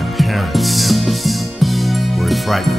my parents were frightened.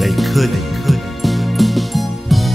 They could, they could,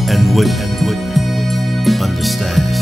and would, and would understand.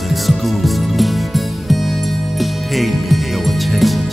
Girls in school paid me no attention.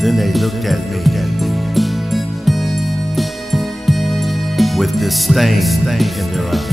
Then they looked at me with disdain in their eyes.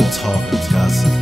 All talk and gossip.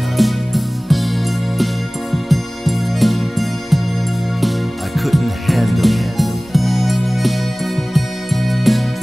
I couldn't handle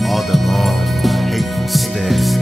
all the long, hateful stares.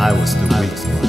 I was the weak one.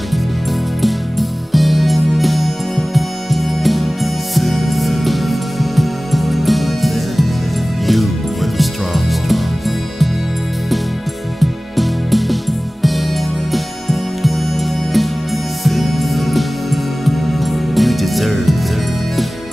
Deserve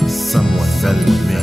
someone better than me.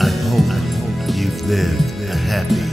I hope you've lived a happy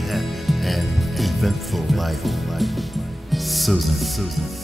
and eventful life. Susan. Susan.